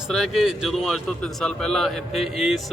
ਇਸ ਤਰ੍ਹਾਂ ਕਿ ਜਦੋਂ ਅੱਜ ਤੋਂ 3 ਸਾਲ ਪਹਿਲਾਂ ਇੱਥੇ ਇਸ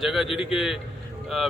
ਜਗ੍ਹਾ ਜਿਹੜੀ ਕਿ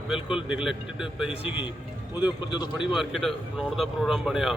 ਬਿਲਕੁਲ ਨਿਗਲੈਕਟਡ ਪਈ ਸੀਗੀ, ਉਹਦੇ ਉੱਪਰ ਜਦੋਂ ਫੜੀ ਮਾਰਕੀਟ ਬਣਾਉਣ ਦਾ ਪ੍ਰੋਗਰਾਮ ਬਣਿਆ,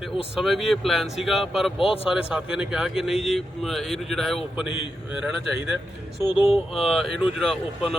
ਤੇ ਉਸ ਸਮੇਂ ਵੀ ਇਹ ਪਲਾਨ ਸੀਗਾ, ਪਰ ਬਹੁਤ ਸਾਰੇ ਸਾਥੀਆਂ ਨੇ ਕਿਹਾ ਕਿ ਨਹੀਂ ਜੀ ਇਹਨੂੰ ਜਿਹੜਾ ਹੈ ਓਪਨ ਹੀ ਰਹਿਣਾ ਚਾਹੀਦਾ ਸੋ ਉਦੋਂ ਇਹਨੂੰ ਜਿਹੜਾ ਓਪਨ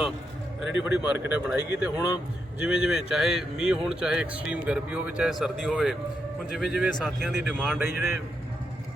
ਰੈਡੀ ਫੜੀ ਮਾਰਕੀਟ ਹੈ ਬਣਾਈਗੀ ਤੇ ਹੁਣ ਜਿਵੇਂ ਜਿਵੇਂ ਚਾਹੇ ਮੀਂਹ ਹੋਣ, ਚਾਹੇ ਐਕਸਟ੍ਰੀਮ ਗਰਮੀ ਹੋਵੇ, ਚਾਹੇ ਸਰਦੀ ਹੋਵੇ, ਹੁਣ ਜਿਵੇਂ ਜਿਵੇਂ ਸਾਥੀਆਂ ਦੀ ਡਿਮਾਂਡ ਹੈ ਜਿਹੜੇ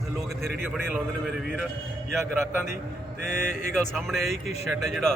ਲੋਕ ਇੱਥੇ ਰੇੜੀਆਂ ਫੜੀਆਂ ਲਾਉਂਦੇ ਨੇ ਮੇਰੇ ਵੀਰ ਜਾਂ ਗ੍ਰਾਹਕਾਂ ਦੀ। ਤੇ ਇਹ ਗੱਲ ਸਾਹਮਣੇ ਆਈ ਕਿ ਸ਼ੈੱਡ ਹੈ ਜਿਹੜਾ,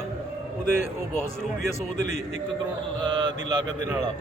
ਉਹਦੇ ਉਹ ਬਹੁਤ ਜ਼ਰੂਰੀ ਹੈ ਸੋ ਉਹਦੇ ਲਈ 1 ਕਰੋੜ ਦੀ ਲਾਗਤ ਦੇ ਨਾਲ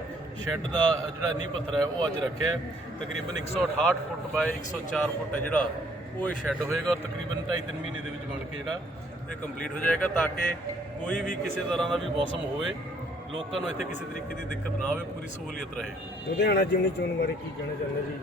ਸ਼ੈੱਡ ਦਾ ਜਿਹੜਾ ਨੀਂਹ ਪੱਥਰ ਹੈ ਉਹ ਅੱਜ ਰੱਖਿਆ ਹੈ। ਤਕਰੀਬਨ 168 ਫੁੱਟ ਬਾਏ 104 ਫੁੱਟ ਹੈ ਜਿਹੜਾ, ਉਹ ਇਹ ਸ਼ੈੱਡ ਹੋਏਗਾ ਔਰ ਤਕਰੀਬਨ 2.5 ਮਹੀਨੇ ਦੇ ਵਿੱਚ ਬਣ ਕੇ ਜਿਹੜਾ, ਇਹ ਕੰਪਲੀਟ ਹੋ ਜਾਏਗਾ ਤਾਂ ਕਿ ਕੋਈ ਵੀ ਕਿਸੇ ਤਰ੍ਹਾਂ ਦਾ ਵੀ ਮੌਸਮ ਹੋਵੇ, ਲੋਕਾਂ ਨੂੰ ਇੱਥੇ ਕਿਸੇ ਤਰੀਕੇ ਦੀ ਦਿੱਕਤ ਨਾ ਆਵੇ, ਪੂਰੀ ਸਹੂਲੀਅਤ ਰਹੇ। ਲੁਧਿਆਣਾ ਜਿਮਨੀ ਚੋਣ ਬਾਰੇ ਕੀ ਕਹਿਣਾ ਚਾਹੁੰਦੇ ਜੀ?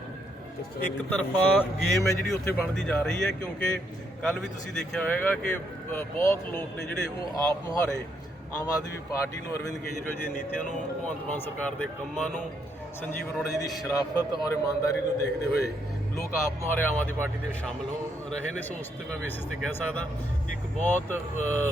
ਇੱਕ ਤਰਫਾ ਗੇਮ ਹੈ ਜਿਹੜੀ ਉੱਥੇ ਬਣਦੀ ਜਾ ਰਹੀ ਹੈ, ਕਿਉਂਕਿ ਕੱਲ ਵੀ ਤੁਸੀਂ ਦੇਖਿਆ ਹੋਵੇਗਾ ਕਿ ਬਹੁਤ ਲੋਕ ਨੇ ਜਿਹੜੇ ਉਹ ਆਪ ਮੁਹਾਰੇ ਆਮ ਆਦਮੀ ਪਾਰਟੀ ਨੂੰ, ਅਰਵਿੰਦ ਕੇਜਰੀਵਾਲ ਜੀ ਦੀ ਨੀਤੀਆਂ ਨੂੰ, ਭਗਵੰਤ ਮਾਨ ਸਰਕਾਰ ਦੇ ਕੰਮਾਂ ਨੂੰ, ਸੰਜੀਵ ਅਰੋੜਾ ਜੀ ਦੀ ਸ਼ਰਾਫਤ ਔਰ ਇਮਾਨਦਾਰੀ ਨੂੰ ਦੇਖਦੇ ਹੋਏ ਲੋਕ ਆਪ ਮੁਹਾਰੇ ਆਮ ਆਦਮੀ ਪਾਰਟੀ ਦੇ ਵਿੱਚ ਸ਼ਾਮਲ ਹੋ ਰਹੇ ਨੇ। ਸੋ ਉਸ ਤੇ ਮੈਂ ਬੇਸਿਸ ਤੇ ਕਹਿ ਸਕਦਾ ਕਿ ਇੱਕ ਬਹੁਤ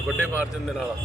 ਵੱਡੇ ਮਾਰਜਨ ਦੇ ਨਾਲ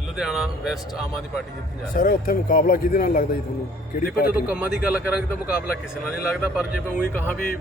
ਲੁਧਿਆਣਾ ਵੈਸਟ ਆਮ ਆਦਮੀ ਪਾਰਟੀ ਜਿੱਤ ਜਾ ਰਹੀ ਹੈ। ਸਰ ਉੱਥੇ ਮੁਕਾਬਲਾ ਕਿਹਦੇ ਨਾਲ ਲੱਗਦਾ ਜੀ ਤੁਹਾਨੂੰ? ਕਿਹੜੀ ਦੇਖੋ ਜਦੋਂ ਕੰਮਾਂ ਦੀ ਗੱਲ ਕਰਾਂਗੇ ਤਾਂ ਮੁਕਾਬਲਾ ਕਿਸੇ ਨਾਲ ਨਹੀਂ ਲੱਗਦਾ ਪਰ ਜੇ ਮੈਂ ਉਹੀ ਕਹਾਂ ਵੀ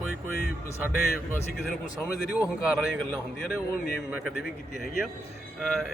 ਕੋਈ ਕੋਈ ਸਾਡੇ ਅਸੀਂ ਕਿਸੇ ਨੂੰ ਕੁਝ ਸਮਝਦੇ ਨਹੀਂ ਉਹ ਹੰਕਾਰ ਵਾਲੀਆਂ ਗੱਲਾਂ ਹੁੰਦੀਆਂ ਨੇ ਉਹ ਨਹੀਂ ਮੈਂ ਕਦੇ ਵੀ ਕੀਤੀਆਂ ਹੈਗੀਆਂ।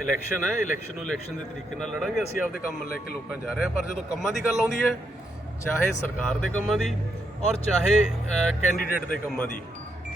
ਇਲੈਕਸ਼ਨ ਹੈ ਇਲੈਕਸ਼ਨ ਨੂੰ ਇਲੈਕਸ਼ਨ ਦੇ ਤਰੀਕੇ ਨਾਲ ਲੜਾਂਗੇ ਅਸੀਂ ਆਪਦੇ ਕੰਮ ਲੈ ਕੇ ਲੋਕਾਂ ਜਾ ਰਹੇ ਹਾਂ ਪਰ ਜਦੋਂ ਕੰਮਾਂ ਦੀ ਗੱਲ ਆਉਂਦੀ ਹੈ ਚਾਹੇ ਸਰਕਾਰ ਦੇ ਕੰਮਾਂ ਦੀ ਔਰ ਚਾਹੇ ਕੈਂਡੀਡੇਟ ਦੇ ਕੰਮਾਂ ਦੀ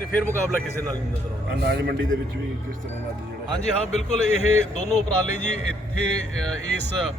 ਤੇ ਫਿਰ ਮੁਕਾਬਲਾ ਕਿਸੇ ਨਾਲ ਨਹੀਂ ਨਜ਼ਰ ਆਉਂਦਾ ਅਨਾਜ ਮੰਡੀ ਦੇ ਵਿੱਚ ਵੀ ਕਿਸ ਤਰ੍ਹਾਂ ਦਾ ਜੀ ਜਿਹੜਾ ਹਾਂਜੀ ਹਾਂ ਬਿਲਕੁਲ ਇਹ ਦੋਨੋਂ ਉਪਰਾਲੇ ਜੀ ਇੱਥੇ ਅ, ਇਸ ਅ,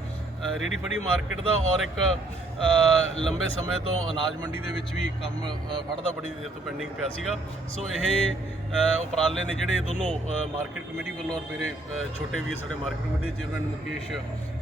ਰੇਹੜੀ ਫੜੀ ਮਾਰਕੀਟ ਦਾ ਔਰ ਇੱਕ ਅ, ਲੰਬੇ ਸਮੇਂ ਤੋਂ ਅਨਾਜ ਮੰਡੀ ਦੇ ਵਿੱਚ ਵੀ ਕੰਮ ਅ, ਫੜਦਾ ਬੜੀ ਦੇਰ ਤੋਂ ਪੈਂਡਿੰਗ ਪਿਆ ਸੀਗਾ। ਸੋ ਇਹ ਅ, ਉਪਰਾਲੇ ਨੇ ਜਿਹੜੇ ਦੋਨੋਂ ਮਾਰਕੀਟ ਕਮੇਟੀ ਵੱਲੋਂ ਔਰ ਮੇਰੇ ਅ, ਛੋਟੇ ਵੀਰ ਸਾਡੇ ਮਾਰਕੀਟ ਕਮੇਟੀ ਦੇ ਚੇਅਰਮੈਨ ਮੁਕੇਸ਼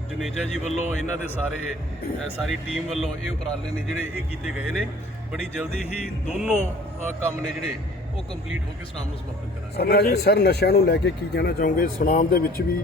ਜੁਨੇਜਾ ਜੀ ਵੱਲੋਂ ਇਹਨਾਂ ਦੇ ਸਾਰੇ ਅ, ਸਾਰੀ ਟੀਮ ਵੱਲੋਂ ਇਹ ਉਪਰਾਲੇ ਨੇ ਜਿਹੜੇ ਇਹ ਕੀਤੇ ਗਏ ਨੇ। ਬੜੀ ਜਲਦੀ ਹੀ ਦੋਨੋਂ ਅ, ਕੰਮ ਨੇ ਜਿਹੜੇ ਉਹ ਕੰਪਲੀਟ ਹੋ ਕੇ ਸੁਨਾਮ ਨੂੰ ਸਮਰਪਿਤ ਕਰਾਂਗੇ। ਸਰ ਸਰ ਨਸ਼ਿਆਂ ਨੂੰ ਲੈ ਕੇ ਕੀ ਕਹਿਣਾ ਚਾਹੋਗੇ? ਸੁਨਾਮ ਦੇ ਵਿੱਚ ਵੀ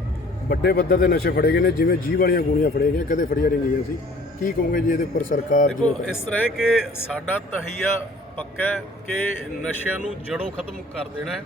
ਵੱਡੇ ਪੱਧਰ ਦੇ ਨਸ਼ੇ ਫੜੇ ਗਏ ਨੇ ਜਿਵੇਂ ਜੀਵ ਵਾਲੀਆਂ ਗੋਲੀਆਂ ਫੜੇ ਗਈਆਂ ਕਦੇ ਫੜੀਆਂ ਨਹੀਂ ਗਈਆਂ ਸੀ। ਕੀ ਕਹੋਗੇ ਜੀ ਇਹਦੇ ਉੱਪਰ ਸਰਕਾਰ ਦੇਖੋ ਜੋ ਇਸ ਤਰ੍ਹਾਂ ਹੈ ਕਿ ਸਾਡਾ ਤਹਈਆ ਪੱਕਾ ਹੈ ਕਿ ਨਸ਼ਿਆਂ ਨੂੰ ਜੜੋਂ ਖਤਮ ਕਰ ਦੇਣਾ ਹੈ।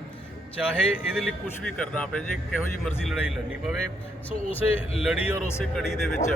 ਚਾਹੇ ਇਹਦੇ ਲਈ ਕੁਝ ਵੀ ਕਰਨਾ ਪਏ ਜੇ ਕਿਹੋ ਜੀ ਮਰਜ਼ੀ ਲੜਾਈ ਲੜਨੀ ਪਵੇ। ਸੋ ਉਸੇ ਲੜੀ ਔਰ ਉਸੇ ਕੜੀ ਦੇ ਵਿੱਚ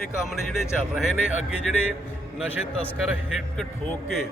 ਇਹ ਕੰਮ ਨੇ ਜਿਹੜੇ ਚੱਲ ਰਹੇ ਨੇ। ਅੱਗੇ ਜਿਹੜੇ ਨਸ਼ੇ ਤਸਕਰ ਹਿੱਟ ਠੋਕ ਕੇ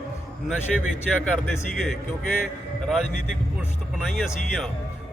ਨਸ਼ੇ ਵੇਚਿਆ ਕਰਦੇ ਸੀਗੇ, ਕਿਉਂਕਿ ਰਾਜਨੀਤਿਕ ਪੁਸ਼ਤ ਪਨਾਈਆਂ ਸੀਗੀਆਂ।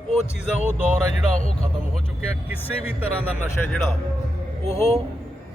ਉਹ ਚੀਜ਼ਾਂ, ਉਹ ਦੌਰ ਹੈ ਜਿਹੜਾ, ਉਹ ਖਤਮ ਹੋ ਚੁੱਕਿਆ। ਕਿਸੇ ਵੀ ਤਰ੍ਹਾਂ ਦਾ ਨਸ਼ਾ ਜਿਹੜਾ, ਉਹ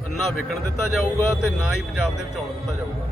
ਨਾ ਵਿਕਣ ਦਿੱਤਾ ਜਾਊਗਾ ਤੇ ਨਾ ਹੀ ਪੰਜਾਬ ਦੇ ਵਿੱਚ ਆਉਣ ਦਿੱਤਾ ਜਾਊਗਾ।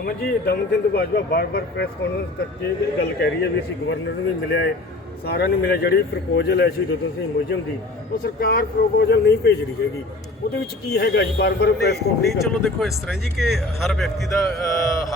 ਅਮਨ ਜੀ ਦਮਨਚੰਦ ਬਾਜਵਾ ਬਾਰ-ਬਾਰ ਪ੍ਰੈਸ ਕਾਨਫਰੰਸ ਕਰਕੇ ਇਹ ਗੱਲ ਕਹਿ ਰਹੀ ਹੈ ਵੀ ਅਸੀਂ ਗਵਰਨਰ ਨੂੰ ਵੀ ਮਿਲਿਆ ਹੈ ਸਾਰਿਆਂ ਨੂੰ ਮਿਲਿਆ। ਜਿਹੜੀ ਪ੍ਰਪੋਜ਼ਲ ਹੈ ਸ਼ਹੀਦ ਉਦਮ ਸਿੰਘ ਮੁਜਮ ਦੀ, ਉਹ ਸਰਕਾਰ ਪ੍ਰਪੋਜ਼ਲ ਨਹੀਂ ਭੇਜ ਰਹੀ ਹੈਗੀ। ਉਹਦੇ ਵਿੱਚ ਕੀ ਹੈਗਾ ਜੀ? ਬਾਰ-ਬਾਰ ਪ੍ਰੈਸ ਨਹੀਂ ਚਲੋ ਦੇਖੋ ਇਸ ਤਰ੍ਹਾਂ ਜੀ ਕਿ ਹਰ ਵਿਅਕਤੀ ਦਾ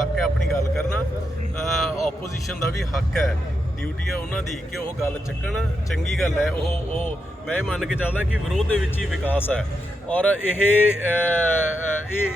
ਹੱਕ ਹੈ ਆਪਣੀ ਗੱਲ ਕਰਨਾ। ਆਪੋਜੀਸ਼ਨ ਦਾ ਵੀ ਹੱਕ ਹੈ। ਡਿਊਟੀ ਹੈ ਉਹਨਾਂ ਦੀ ਕਿ ਉਹ ਗੱਲ ਚੱਕਣ। ਚੰਗੀ ਗੱਲ ਹੈ ਉਹ ਉਹ ਮੈਂ ਮੰਨ ਕੇ ਚੱਲਦਾ ਕਿ ਵਿਰੋਧ ਦੇ ਵਿੱਚ ਹੀ ਵਿਕਾਸ ਹੈ। ਔਰ ਇਹ ਇਹ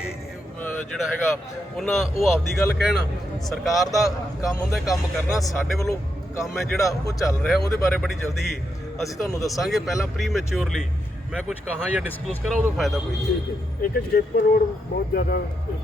ਜਿਹੜਾ ਹੈਗਾ ਉਹਨਾਂ ਉਹ ਆਪਦੀ ਗੱਲ ਕਹਿਣਾ। ਸਰਕਾਰ ਦਾ ਕੰਮ ਹੁੰਦਾ ਕੰਮ ਕਰਨਾ। ਸਾਡੇ ਵੱਲੋਂ ਕੰਮ ਹੈ ਜਿਹੜਾ ਉਹ ਚੱਲ ਰਿਹਾ। ਉਹਦੇ ਬਾਰੇ ਬੜੀ ਜਲਦੀ ਹੀ ਅਸੀਂ ਤੁਹਾਨੂੰ ਦੱਸਾਂਗੇ। ਪਹਿਲਾਂ ਪ੍ਰੀ ਮੈਚੁਰਲੀ ਮੈਂ ਕੁਝ ਕਹਾਂ ਜਾਂ ਡਿਸਕਲੋਜ਼ ਕਰਾਂ ਉਹਦਾ ਫਾਇਦਾ ਕੋਈ ਹੈ ਇੱਕ ਜੇਪਰ ਰੋਡ ਬਹੁਤ ਜ਼ਿਆਦਾ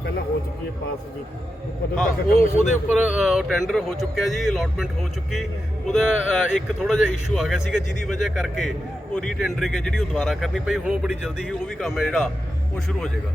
ਪਹਿਲਾਂ ਹੋ ਚੁੱਕੀ ਹੈ ਪਾਸ ਜੀ। ਕਦੋਂ ਹਾਂ ਤੱਕ ਉਹ ਉਹਦੇ ਉੱਪਰ ਟੈਂਡਰ ਹੋ ਚੁੱਕਿਆ ਜੀ ਅਲਾਟਮੈਂਟ ਹੋ ਚੁੱਕੀ। ਉਹਦਾ ਅ, ਇੱਕ ਥੋੜਾ ਜਿਹਾ ਇਸ਼ੂ ਆ ਗਿਆ ਸੀਗਾ ਜਿਹਦੀ ਵਜ੍ਹਾ ਕਰਕੇ ਉਹ ਰੀਟੈਂਡਰਿੰਗ ਹੈ ਜਿਹੜੀ ਉਹ ਦੁਬਾਰਾ ਕਰਨੀ ਪਈ। ਹੁਣ ਉਹ ਬੜੀ ਜਲਦੀ ਹੀ ਉਹ ਵੀ ਕੰਮ ਹੈ ਜਿਹੜਾ ਉਹ ਸ਼ੁਰੂ ਹੋ ਜਾਏਗਾ।